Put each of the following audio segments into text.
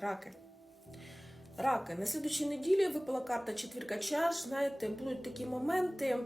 Раки. Раки. На слідучій неділі випала карта четвірка чаш. Знаєте, будуть такі моменти,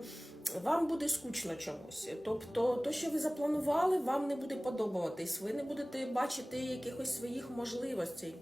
вам буде скучно чомусь. Тобто, то, що ви запланували, вам не буде подобатись. Ви не будете бачити якихось своїх можливостей.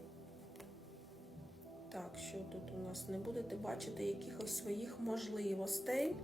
Так, що тут у нас не будете бачити якихось своїх можливостей.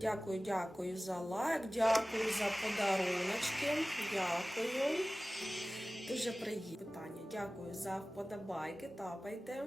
Дякую, дякую за лайк, дякую за подаруночки. Дякую. Дуже приємне питання. Дякую за вподобайки. Тапайте.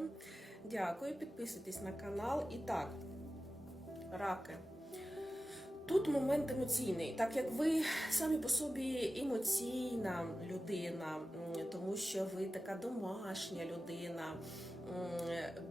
Дякую, підписуйтесь на канал. І так, раки. Тут момент емоційний, так як ви самі по собі емоційна людина, тому що ви така домашня людина.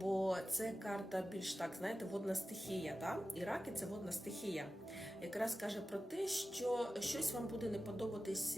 Бо це карта більш так, знаєте, водна стихія. Так? І раки це водна стихія. Якраз каже про те, що щось вам буде не подобатись,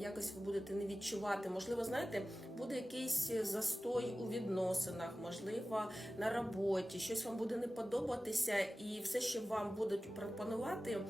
якось ви будете не відчувати. Можливо, знаєте, буде якийсь застой у відносинах, можливо, на роботі, щось вам буде не подобатися, і все, що вам будуть пропонувати,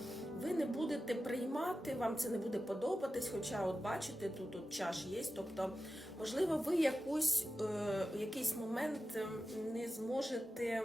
ви не будете приймати, вам це не буде подобатись. Хоча, от бачите, тут от чаш є. Тобто, можливо, ви якусь, е, якийсь момент е, не зможете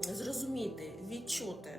зрозуміти, відчути.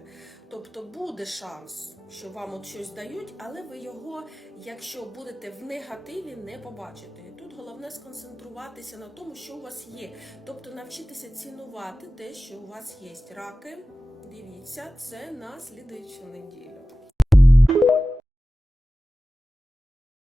Тобто буде шанс, що вам от щось дають, але ви його, якщо будете в негативі, не побачите. І тут головне сконцентруватися на тому, що у вас є. Тобто навчитися цінувати те, що у вас є. Раки, дивіться, це на слідуючу неділю.